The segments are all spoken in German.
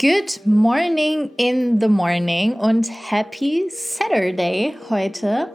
Good morning in the morning und happy Saturday heute.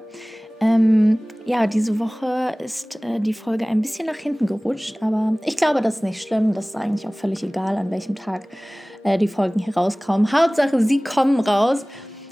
Ähm, ja, diese Woche ist äh, die Folge ein bisschen nach hinten gerutscht, aber ich glaube, das ist nicht schlimm. Das ist eigentlich auch völlig egal, an welchem Tag äh, die Folgen hier rauskommen. Hauptsache, sie kommen raus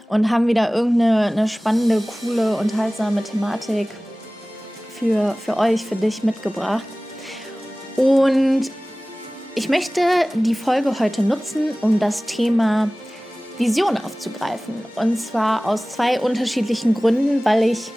und haben wieder irgendeine eine spannende, coole, unterhaltsame Thematik für, für euch, für dich mitgebracht. Und ich möchte die Folge heute nutzen, um das Thema Vision aufzugreifen. Und zwar aus zwei unterschiedlichen Gründen, weil ich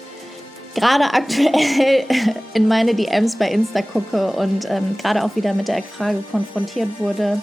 gerade aktuell in meine DMs bei Insta gucke und ähm, gerade auch wieder mit der Frage konfrontiert wurde,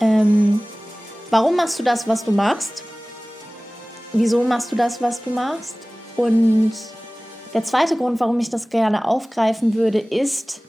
ähm, warum machst du das, was du machst? Wieso machst du das, was du machst? Und der zweite Grund, warum ich das gerne aufgreifen würde, ist,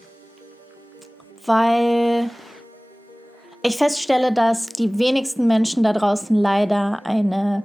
weil ich feststelle, dass die wenigsten Menschen da draußen leider eine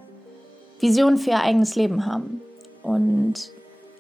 Vision für ihr eigenes Leben haben. Und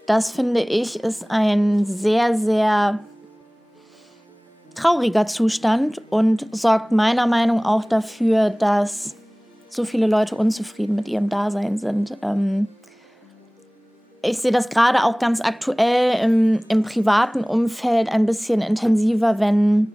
das finde ich ist ein sehr, sehr trauriger Zustand und sorgt meiner Meinung auch dafür, dass so viele Leute unzufrieden mit ihrem Dasein sind. Ähm, ich sehe das gerade auch ganz aktuell im, im privaten Umfeld ein bisschen intensiver, wenn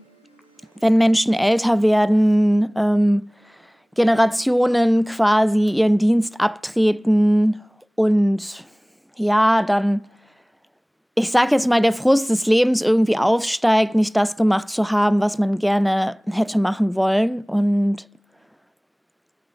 wenn Menschen älter werden, ähm, Generationen quasi ihren Dienst abtreten und ja, dann, ich sage jetzt mal, der Frust des Lebens irgendwie aufsteigt, nicht das gemacht zu haben, was man gerne hätte machen wollen. Und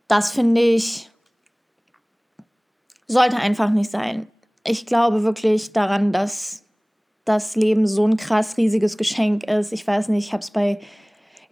das finde ich, sollte einfach nicht sein. Ich glaube wirklich daran, dass das Leben so ein krass riesiges Geschenk ist. Ich weiß nicht, ich habe es bei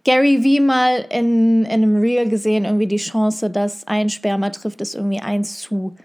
Gary Vee mal in, in einem Reel gesehen, irgendwie die Chance, dass ein Sperma trifft, ist irgendwie 1 zu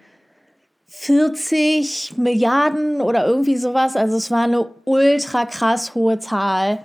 40 Milliarden oder irgendwie sowas. Also es war eine ultra krass hohe Zahl.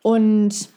Und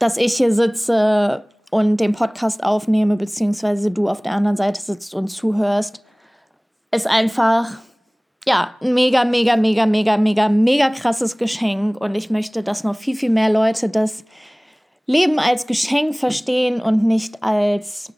dass ich hier sitze und den Podcast aufnehme, beziehungsweise du auf der anderen Seite sitzt und zuhörst, ist einfach ja, ein mega, mega, mega, mega, mega, mega krasses Geschenk. Und ich möchte, dass noch viel, viel mehr Leute das Leben als Geschenk verstehen und nicht als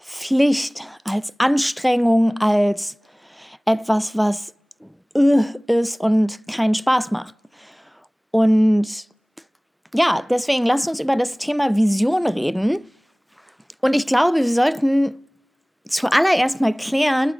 Pflicht, als Anstrengung, als etwas, was ist und keinen Spaß macht. Und ja, deswegen lasst uns über das Thema Vision reden. Und ich glaube, wir sollten zuallererst mal klären,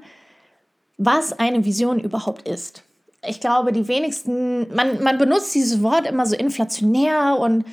was eine Vision überhaupt ist ich glaube, die wenigsten, man, man benutzt dieses Wort immer so inflationär und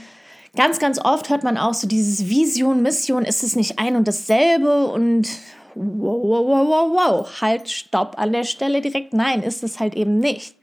ganz, ganz oft hört man auch so dieses Vision, Mission, ist es nicht ein und dasselbe und wow, wow, wow, wow, wow, halt, stopp an der Stelle direkt. Nein, ist es halt eben nicht.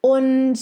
Und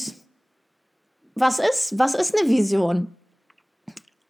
was ist, was ist eine Vision?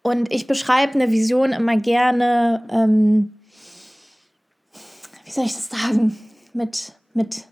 Und ich beschreibe eine Vision immer gerne, ähm, wie soll ich das sagen, mit, mit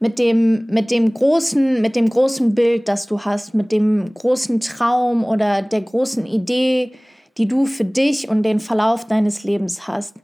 mit dem, mit dem großen, mit dem großen Bild, das du hast, mit dem großen Traum oder der großen Idee, die du für dich und den Verlauf deines Lebens hast.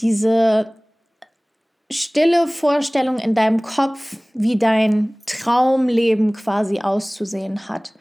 Diese stille Vorstellung in deinem Kopf, wie dein Traumleben quasi auszusehen hat.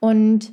Und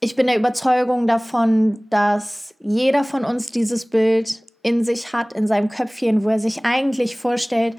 ich bin der Überzeugung davon, dass jeder von uns dieses Bild in sich hat, in seinem Köpfchen, wo er sich eigentlich vorstellt,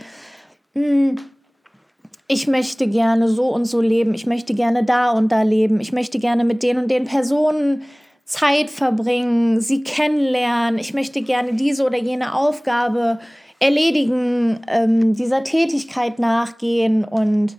ich möchte gerne so und so leben, ich möchte gerne da und da leben, ich möchte gerne mit den und den Personen Zeit verbringen, sie kennenlernen, ich möchte gerne diese oder jene Aufgabe erledigen, ähm, dieser Tätigkeit nachgehen. Und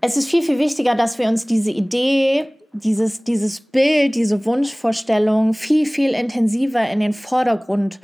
es ist viel, viel wichtiger, dass wir uns diese Idee, dieses, dieses Bild, diese Wunschvorstellung viel, viel intensiver in den Vordergrund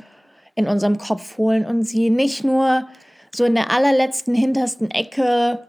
in unserem Kopf holen und sie nicht nur so in der allerletzten, hintersten Ecke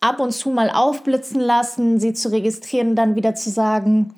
ab und zu mal aufblitzen lassen, sie zu registrieren und dann wieder zu sagen,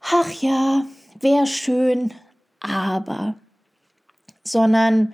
ach ja, wäre schön, aber, sondern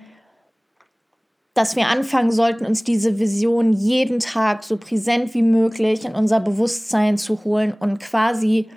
dass wir anfangen sollten, uns diese Vision jeden Tag so präsent wie möglich in unser Bewusstsein zu holen und quasi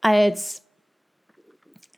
als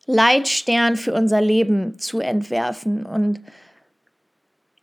Leitstern für unser Leben zu entwerfen. Und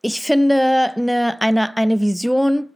ich finde, eine, eine, eine Vision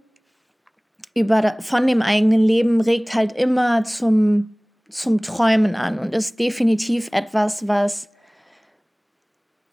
über, von dem eigenen Leben regt halt immer zum zum Träumen an und ist definitiv etwas, was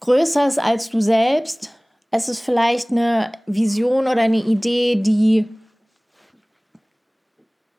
größer ist als du selbst. Es ist vielleicht eine Vision oder eine Idee, die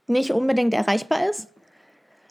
nicht unbedingt erreichbar ist.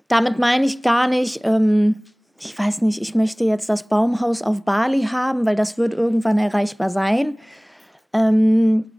Damit meine ich gar nicht, ähm, ich weiß nicht, ich möchte jetzt das Baumhaus auf Bali haben, weil das wird irgendwann erreichbar sein. Ähm,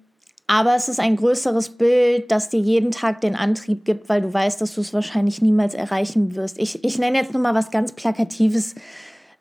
aber es ist ein größeres Bild, das dir jeden Tag den Antrieb gibt, weil du weißt, dass du es wahrscheinlich niemals erreichen wirst. Ich, ich nenne jetzt nur mal was ganz Plakatives,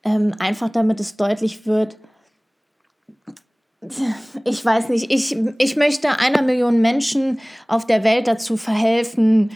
ähm, einfach damit es deutlich wird. Ich weiß nicht, ich, ich möchte einer Million Menschen auf der Welt dazu verhelfen,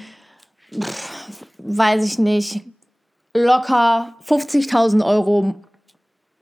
weiß ich nicht, locker 50.000 Euro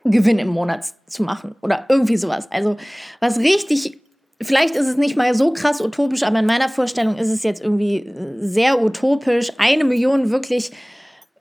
Gewinn im Monat zu machen oder irgendwie sowas. Also was richtig, vielleicht ist es nicht mal so krass utopisch, aber in meiner Vorstellung ist es jetzt irgendwie sehr utopisch, eine Million wirklich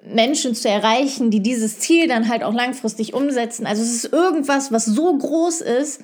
Menschen zu erreichen, die dieses Ziel dann halt auch langfristig umsetzen. Also es ist irgendwas, was so groß ist,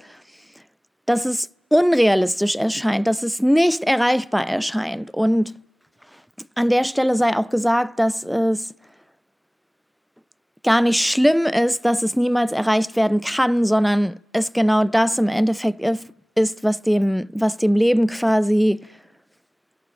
dass es unrealistisch erscheint, dass es nicht erreichbar erscheint. Und an der Stelle sei auch gesagt, dass es gar nicht schlimm ist, dass es niemals erreicht werden kann, sondern es genau das im Endeffekt ist, was dem, was dem Leben quasi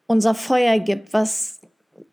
unser Feuer gibt, was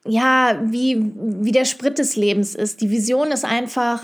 ja, wie, wie der Sprit des Lebens ist. Die Vision ist einfach,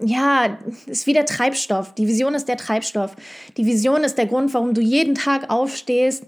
ja, ist wie der Treibstoff. Die Vision ist der Treibstoff. Die Vision ist der Grund, warum du jeden Tag aufstehst,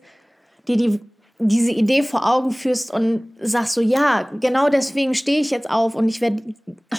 dir die diese Idee vor Augen führst und sagst so, ja, genau deswegen stehe ich jetzt auf und ich werde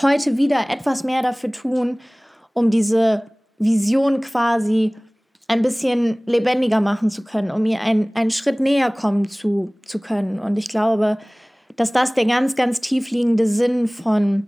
heute wieder etwas mehr dafür tun, um diese Vision quasi ein bisschen lebendiger machen zu können, um ihr ein, einen Schritt näher kommen zu, zu können. Und ich glaube, dass das der ganz, ganz tief liegende Sinn von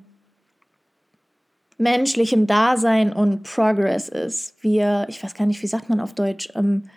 menschlichem Dasein und Progress ist. Wir, ich weiß gar nicht, wie sagt man auf Deutsch, ähm,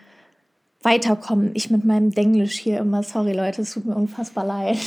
weiterkommen. Ich mit meinem Denglisch hier immer, sorry Leute, es tut mir unfassbar leid.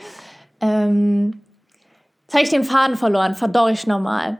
ähm, jetzt habe ich den Faden verloren, verdorre ich nochmal.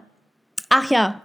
Ach ja,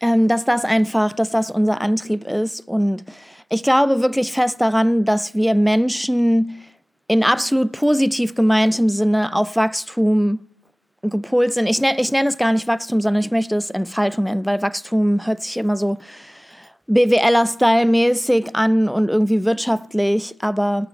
ähm, dass das einfach, dass das unser Antrieb ist. Und ich glaube wirklich fest daran, dass wir Menschen in absolut positiv gemeintem Sinne auf Wachstum gepolt sind. Ich, nenne, ich nenne es gar nicht Wachstum, sondern ich möchte es Entfaltung nennen, weil Wachstum hört sich immer so BWLer-Style-mäßig an und irgendwie wirtschaftlich, aber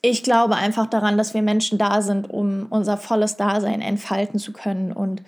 ich glaube einfach daran, dass wir Menschen da sind, um unser volles Dasein entfalten zu können. Und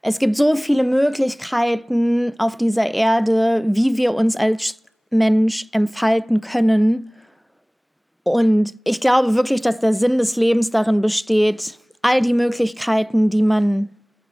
es gibt so viele Möglichkeiten auf dieser Erde, wie wir uns als Mensch entfalten können. Und ich glaube wirklich, dass der Sinn des Lebens darin besteht, all die Möglichkeiten, die man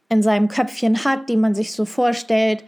in seinem Köpfchen hat, die man sich so vorstellt,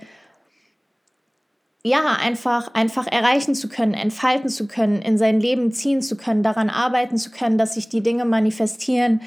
ja, einfach, einfach erreichen zu können, entfalten zu können, in sein Leben ziehen zu können, daran arbeiten zu können, dass sich die Dinge manifestieren,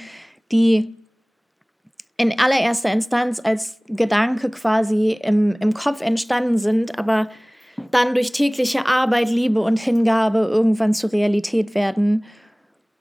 die in allererster Instanz als Gedanke quasi im, im Kopf entstanden sind, aber dann durch tägliche Arbeit, Liebe und Hingabe irgendwann zur Realität werden.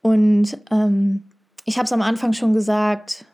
Und ähm, ich habe es am Anfang schon gesagt,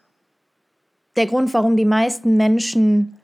der Grund, warum die meisten Menschen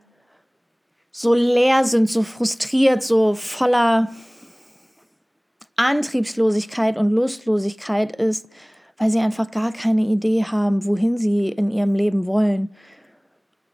so leer sind, so frustriert, so voller Antriebslosigkeit und Lustlosigkeit ist, weil sie einfach gar keine Idee haben, wohin sie in ihrem Leben wollen.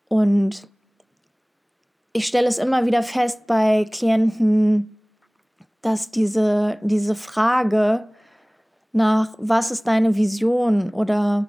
Und ich stelle es immer wieder fest bei Klienten, dass diese, diese Frage nach, was ist deine Vision oder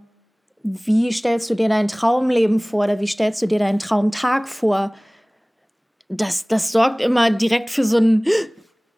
wie stellst du dir dein Traumleben vor oder wie stellst du dir deinen Traumtag vor, das, das sorgt immer direkt für so einen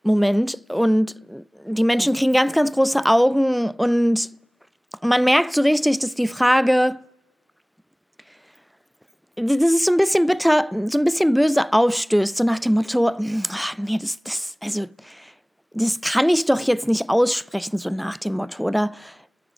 Moment. Und die Menschen kriegen ganz, ganz große Augen und man merkt so richtig, dass die Frage, das ist so ein bisschen bitter, so ein bisschen böse ausstößt, so nach dem Motto, ach nee, das, das, also, das kann ich doch jetzt nicht aussprechen, so nach dem Motto. Oder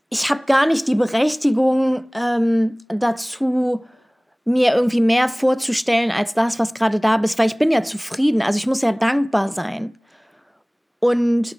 ich habe gar nicht die Berechtigung ähm, dazu, mir irgendwie mehr vorzustellen als das, was gerade da ist, weil ich bin ja zufrieden, also ich muss ja dankbar sein. Und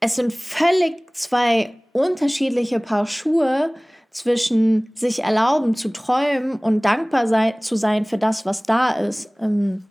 es sind völlig zwei unterschiedliche Paar Schuhe zwischen sich erlauben zu träumen und dankbar sei, zu sein für das, was da ist. Ähm,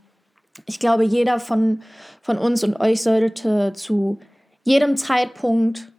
ich glaube, jeder von, von uns und euch sollte zu jedem Zeitpunkt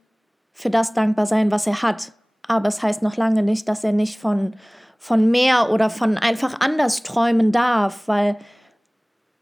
für das dankbar sein, was er hat. Aber es heißt noch lange nicht, dass er nicht von, von mehr oder von einfach anders träumen darf, weil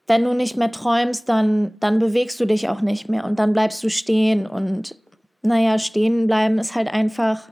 wenn du nicht mehr träumst, dann, dann bewegst du dich auch nicht mehr und dann bleibst du stehen und naja, stehen bleiben ist halt einfach,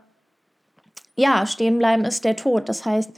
ja, stehen bleiben ist der Tod. Das heißt,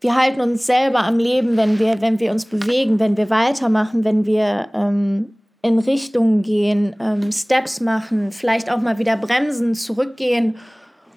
wir halten uns selber am Leben, wenn wir, wenn wir uns bewegen, wenn wir weitermachen, wenn wir ähm, in Richtungen gehen, ähm, Steps machen, vielleicht auch mal wieder bremsen, zurückgehen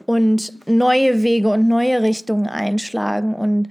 und neue Wege und neue Richtungen einschlagen. Und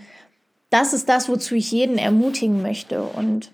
das ist das, wozu ich jeden ermutigen möchte. Und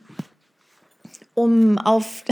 um auf,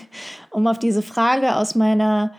um auf diese Frage aus meiner,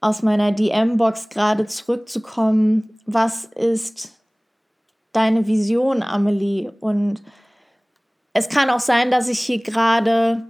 aus meiner DM-Box gerade zurückzukommen, was ist deine Vision, Amelie? Und es kann auch sein, dass ich hier gerade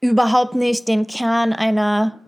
überhaupt nicht den Kern einer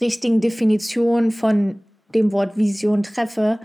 richtigen Definition von dem Wort Vision treffe,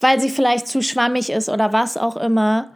weil sie vielleicht zu schwammig ist oder was auch immer.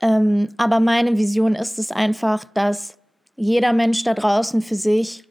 Ähm, aber meine Vision ist es einfach, dass jeder Mensch da draußen für sich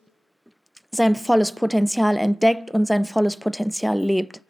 sein volles Potenzial entdeckt und sein volles Potenzial lebt.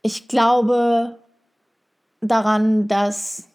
Ich glaube daran, dass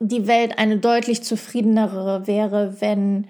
die Welt eine deutlich zufriedenere wäre, wenn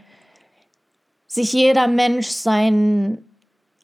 sich jeder Mensch seinen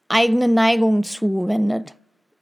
eigenen Neigungen zuwendet,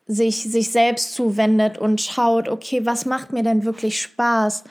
sich sich selbst zuwendet und schaut, okay, was macht mir denn wirklich Spaß?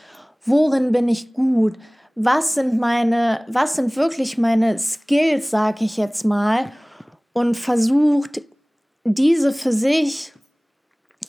Worin bin ich gut? Was sind meine, was sind wirklich meine Skills, sage ich jetzt mal, und versucht diese für sich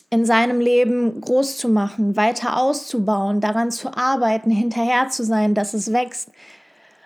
in seinem Leben groß zu machen, weiter auszubauen, daran zu arbeiten, hinterher zu sein, dass es wächst,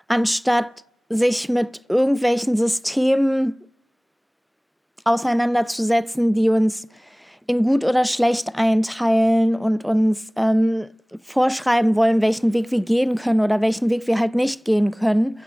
anstatt sich mit irgendwelchen Systemen auseinanderzusetzen, die uns in gut oder schlecht einteilen und uns ähm, vorschreiben wollen, welchen Weg wir gehen können oder welchen Weg wir halt nicht gehen können.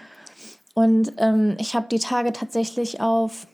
Und ähm, ich habe die Tage tatsächlich auf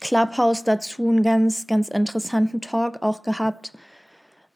Clubhouse dazu einen ganz, ganz interessanten Talk auch gehabt.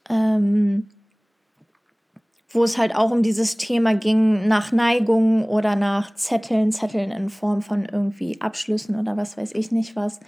Ähm, wo es halt auch um dieses Thema ging, nach Neigungen oder nach Zetteln, Zetteln in Form von irgendwie Abschlüssen oder was weiß ich nicht was.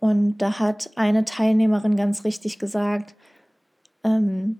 Und da hat eine Teilnehmerin ganz richtig gesagt, ähm,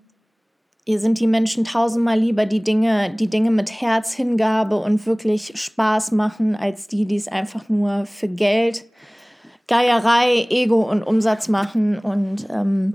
ihr sind die Menschen tausendmal lieber, die Dinge, die Dinge mit Herzhingabe und wirklich Spaß machen, als die, die es einfach nur für Geld, Geierei, Ego und Umsatz machen. Und ähm,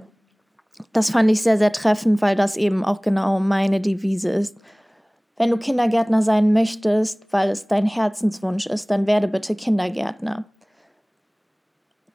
das fand ich sehr, sehr treffend, weil das eben auch genau meine Devise ist. Wenn du Kindergärtner sein möchtest, weil es dein Herzenswunsch ist, dann werde bitte Kindergärtner.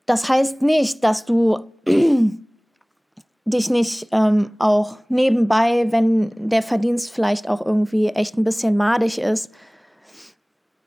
Das heißt nicht, dass du dich nicht ähm, auch nebenbei, wenn der Verdienst vielleicht auch irgendwie echt ein bisschen madig ist,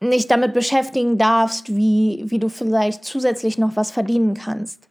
nicht damit beschäftigen darfst, wie, wie du vielleicht zusätzlich noch was verdienen kannst.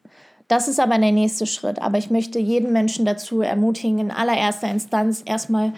Das ist aber der nächste Schritt. Aber ich möchte jeden Menschen dazu ermutigen, in allererster Instanz erstmal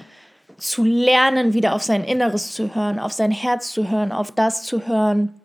zu lernen, wieder auf sein Inneres zu hören, auf sein Herz zu hören, auf das zu hören,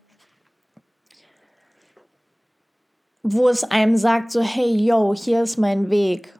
wo es einem sagt, so, hey, yo, hier ist mein Weg.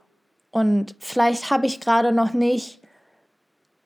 Und vielleicht habe ich gerade noch nicht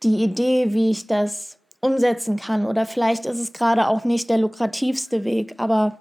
die Idee, wie ich das umsetzen kann. Oder vielleicht ist es gerade auch nicht der lukrativste Weg, aber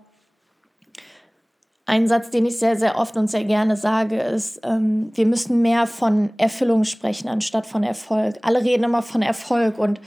ein Satz, den ich sehr, sehr oft und sehr gerne sage, ist, ähm, wir müssen mehr von Erfüllung sprechen, anstatt von Erfolg. Alle reden immer von Erfolg und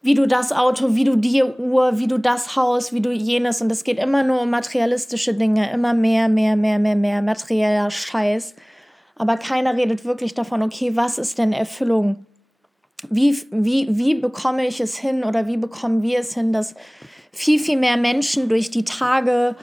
wie du das Auto, wie du die Uhr, wie du das Haus, wie du jenes. Und es geht immer nur um materialistische Dinge, immer mehr, mehr, mehr, mehr, mehr materieller Scheiß. Aber keiner redet wirklich davon, okay, was ist denn Erfüllung? Wie, wie, wie bekomme ich es hin oder wie bekommen wir es hin, dass viel, viel mehr Menschen durch die Tage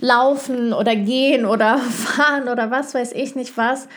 laufen oder gehen oder fahren oder was weiß ich nicht was,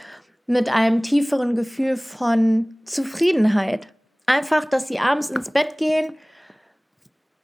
mit einem tieferen Gefühl von Zufriedenheit. Einfach, dass sie abends ins Bett gehen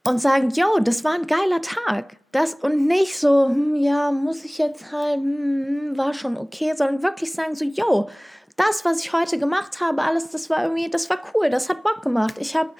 und sagen, yo, das war ein geiler Tag. Das und nicht so, hm, ja, muss ich jetzt halt, hm, hm war schon okay, sondern wirklich sagen so, yo, das, was ich heute gemacht habe, alles, das war irgendwie, das war cool, das hat Bock gemacht. Ich habe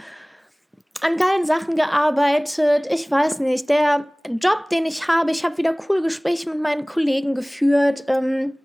an geilen Sachen gearbeitet. Ich weiß nicht, der Job, den ich habe, ich habe wieder cool Gespräche mit meinen Kollegen geführt. Ähm,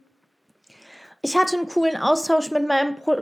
ich hatte einen coolen Austausch mit meinem, Pro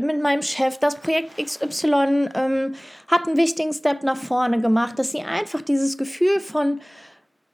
mit meinem Chef. Das Projekt XY ähm, hat einen wichtigen Step nach vorne gemacht, dass sie einfach dieses Gefühl von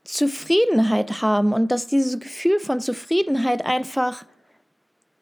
Zufriedenheit haben und dass dieses Gefühl von Zufriedenheit einfach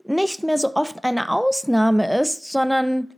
nicht mehr so oft eine Ausnahme ist, sondern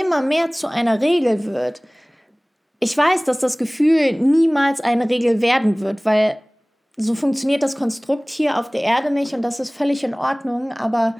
immer mehr zu einer Regel wird. Ich weiß, dass das Gefühl niemals eine Regel werden wird, weil so funktioniert das Konstrukt hier auf der Erde nicht und das ist völlig in Ordnung, aber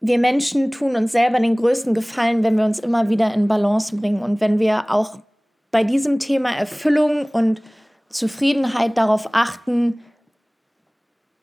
wir Menschen tun uns selber den größten Gefallen, wenn wir uns immer wieder in Balance bringen und wenn wir auch bei diesem Thema Erfüllung und Zufriedenheit darauf achten,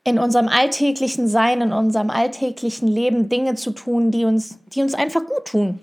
in unserem alltäglichen Sein, in unserem alltäglichen Leben Dinge zu tun, die uns, die uns einfach gut tun.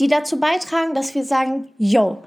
Die dazu beitragen, dass wir sagen, yo,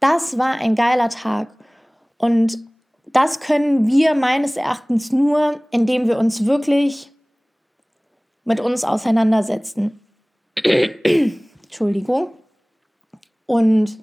das war ein geiler Tag. Und das können wir meines Erachtens nur, indem wir uns wirklich mit uns auseinandersetzen. Entschuldigung. Und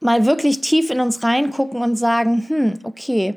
mal wirklich tief in uns reingucken und sagen, hm, okay,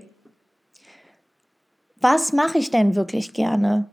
was mache ich denn wirklich gerne?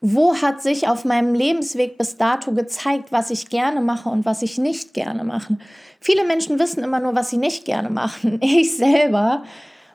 Wo hat sich auf meinem Lebensweg bis dato gezeigt, was ich gerne mache und was ich nicht gerne mache? Viele Menschen wissen immer nur, was sie nicht gerne machen. Ich selber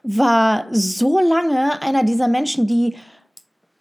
war so lange einer dieser Menschen, die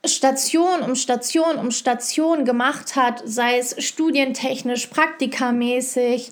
Station um Station um Station gemacht hat, sei es studientechnisch, praktikamäßig,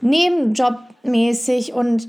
nebenjobmäßig und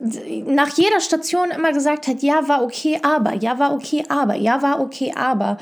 nach jeder Station immer gesagt hat, ja, war okay, aber, ja, war okay, aber, ja, war okay, aber.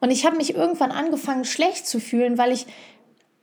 Und ich habe mich irgendwann angefangen, schlecht zu fühlen, weil ich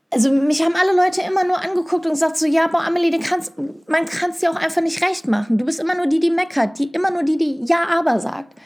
also mich haben alle Leute immer nur angeguckt und gesagt so, ja, boah, Amelie, du kannst, man kann es dir auch einfach nicht recht machen. Du bist immer nur die, die meckert, die immer nur die, die ja, aber sagt.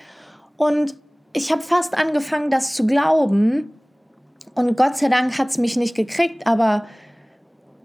Und ich habe fast angefangen, das zu glauben. Und Gott sei Dank hat es mich nicht gekriegt, aber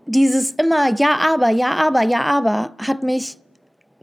dieses immer ja, aber, ja, aber, ja, aber hat mich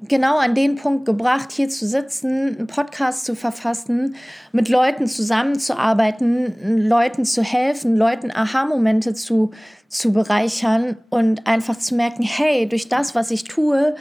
genau an den Punkt gebracht, hier zu sitzen, einen Podcast zu verfassen, mit Leuten zusammenzuarbeiten, Leuten zu helfen, Leuten Aha-Momente zu, zu bereichern und einfach zu merken, hey, durch das, was ich tue,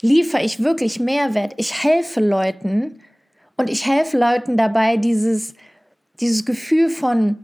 liefere ich wirklich Mehrwert. Ich helfe Leuten und ich helfe Leuten dabei, dieses, dieses Gefühl von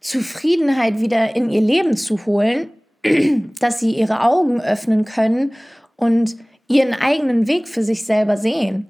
Zufriedenheit wieder in ihr Leben zu holen, dass sie ihre Augen öffnen können und ihren eigenen Weg für sich selber sehen.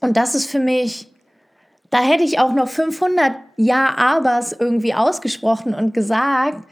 Und das ist für mich, da hätte ich auch noch 500 Ja-Abers irgendwie ausgesprochen und gesagt,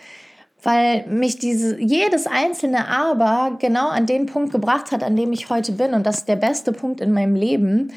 weil mich diese, jedes einzelne Aber genau an den Punkt gebracht hat, an dem ich heute bin. Und das ist der beste Punkt in meinem Leben.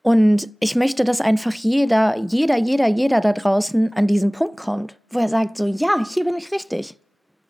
Und ich möchte, dass einfach jeder, jeder, jeder, jeder da draußen an diesen Punkt kommt, wo er sagt so, ja, hier bin ich richtig.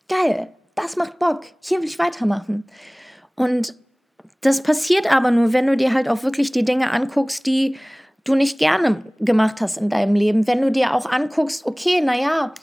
Geil, das macht Bock, hier will ich weitermachen. Und das passiert aber nur, wenn du dir halt auch wirklich die Dinge anguckst, die du nicht gerne gemacht hast in deinem Leben. Wenn du dir auch anguckst, okay, naja,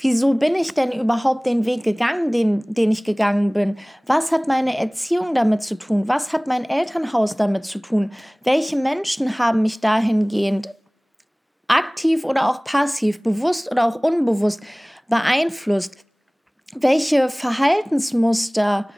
wieso bin ich denn überhaupt den Weg gegangen, den, den ich gegangen bin? Was hat meine Erziehung damit zu tun? Was hat mein Elternhaus damit zu tun? Welche Menschen haben mich dahingehend aktiv oder auch passiv, bewusst oder auch unbewusst beeinflusst? Welche Verhaltensmuster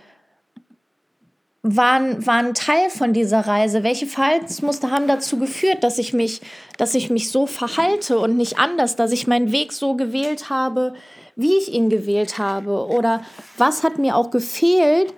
waren, waren Teil von dieser Reise? Welche Verhaltensmuster haben dazu geführt, dass ich mich, dass ich mich so verhalte und nicht anders, dass ich meinen Weg so gewählt habe, wie ich ihn gewählt habe? Oder was hat mir auch gefehlt,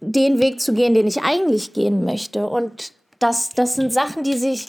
den Weg zu gehen, den ich eigentlich gehen möchte? Und das, das sind Sachen, die sich,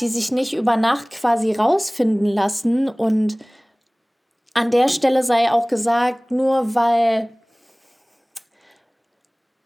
die sich nicht über Nacht quasi rausfinden lassen. Und an der Stelle sei auch gesagt, nur weil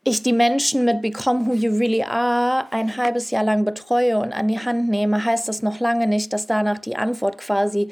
ich die Menschen mit Become Who You Really Are ein halbes Jahr lang betreue und an die Hand nehme, heißt das noch lange nicht, dass danach die Antwort quasi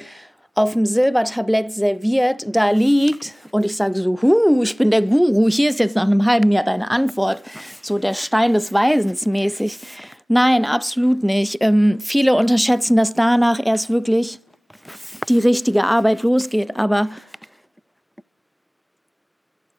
auf dem Silbertablett serviert da liegt und ich sage so, hu, ich bin der Guru, hier ist jetzt nach einem halben Jahr deine Antwort, so der Stein des Weisens mäßig. Nein, absolut nicht. Ähm, viele unterschätzen, dass danach erst wirklich die richtige Arbeit losgeht, aber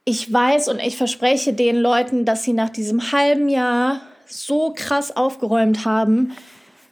ich weiß und ich verspreche den Leuten, dass sie nach diesem halben Jahr so krass aufgeräumt haben,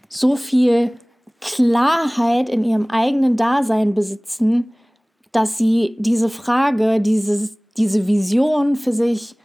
so viel Klarheit in ihrem eigenen Dasein besitzen, dass sie diese Frage, dieses, diese Vision für sich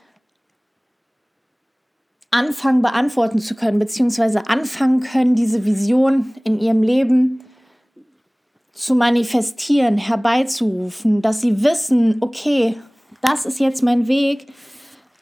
anfangen beantworten zu können, beziehungsweise anfangen können, diese Vision in ihrem Leben zu manifestieren, herbeizurufen, dass sie wissen, okay, das ist jetzt mein Weg.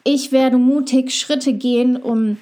ich werde mutig Schritte gehen, um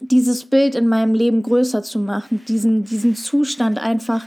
dieses Bild in meinem Leben größer zu machen, diesen, diesen Zustand einfach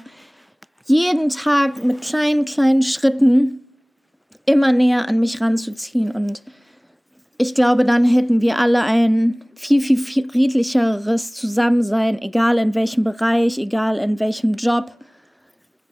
jeden Tag mit kleinen, kleinen Schritten immer näher an mich ranzuziehen. Und ich glaube, dann hätten wir alle ein viel, viel friedlicheres Zusammensein, egal in welchem Bereich, egal in welchem Job,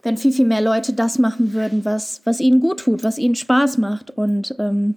wenn viel, viel mehr Leute das machen würden, was, was ihnen gut tut, was ihnen Spaß macht. Und ähm,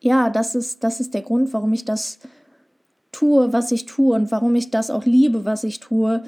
ja, das ist, das ist der Grund, warum ich das tue, was ich tue und warum ich das auch liebe, was ich tue,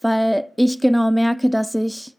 weil ich genau merke, dass ich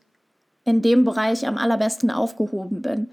in dem Bereich am allerbesten aufgehoben bin,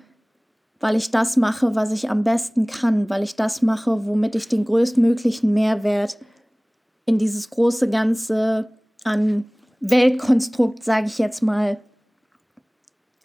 weil ich das mache, was ich am besten kann, weil ich das mache, womit ich den größtmöglichen Mehrwert in dieses große Ganze an Weltkonstrukt, sage ich jetzt mal,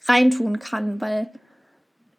reintun kann, weil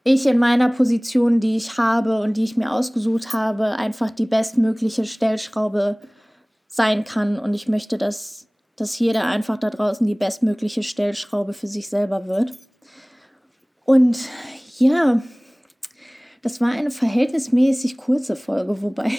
ich in meiner Position, die ich habe und die ich mir ausgesucht habe, einfach die bestmögliche Stellschraube sein kann. Und ich möchte, dass, dass jeder einfach da draußen die bestmögliche Stellschraube für sich selber wird. Und ja, das war eine verhältnismäßig kurze Folge, wobei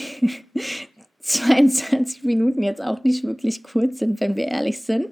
22 Minuten jetzt auch nicht wirklich kurz sind, wenn wir ehrlich sind.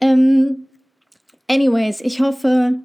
Ähm, anyways, ich hoffe,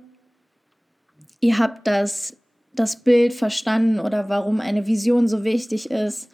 ihr habt das, das Bild verstanden oder warum eine Vision so wichtig ist.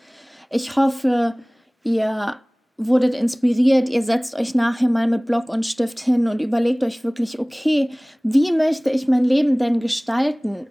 Ich hoffe, ihr wurdet inspiriert, ihr setzt euch nachher mal mit Block und Stift hin und überlegt euch wirklich, okay, wie möchte ich mein Leben denn gestalten?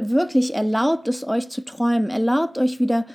Wirklich erlaubt es euch zu träumen, erlaubt euch wieder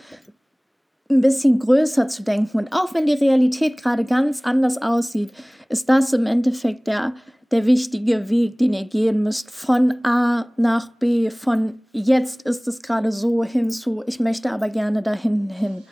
ein bisschen größer zu denken. Und auch wenn die Realität gerade ganz anders aussieht, ist das im Endeffekt der, der wichtige Weg, den ihr gehen müsst, von A nach B, von jetzt ist es gerade so hinzu, ich möchte aber gerne dahin hin.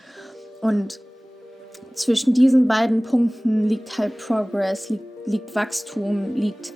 Und zwischen diesen beiden Punkten liegt halt Progress, liegt, liegt Wachstum, liegt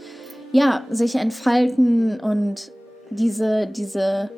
ja, sich entfalten und diese, diese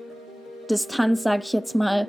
Distanz, sage ich jetzt mal,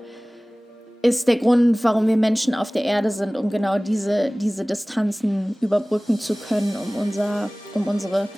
ist der Grund, warum wir Menschen auf der Erde sind, um genau diese, diese Distanzen überbrücken zu können, um, unser, um unsere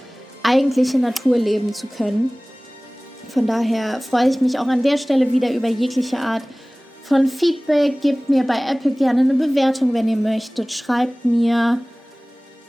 eigentliche Natur leben zu können. Von daher freue ich mich auch an der Stelle wieder über jegliche Art von Feedback. Gebt mir bei Apple gerne eine Bewertung, wenn ihr möchtet. Schreibt mir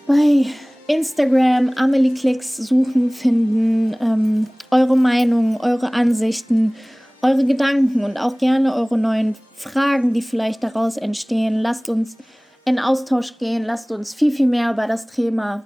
bei Instagram Amelie Klicks suchen, finden, ähm, eure Meinung, eure Ansichten eure Gedanken und auch gerne eure neuen Fragen, die vielleicht daraus entstehen. Lasst uns in Austausch gehen, lasst uns viel, viel mehr über das Thema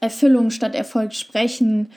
Erfüllung statt Erfolg sprechen.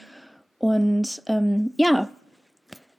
Und ähm, ja,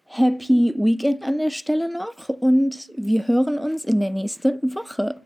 Happy Weekend an der Stelle noch und wir hören uns in der nächsten Woche.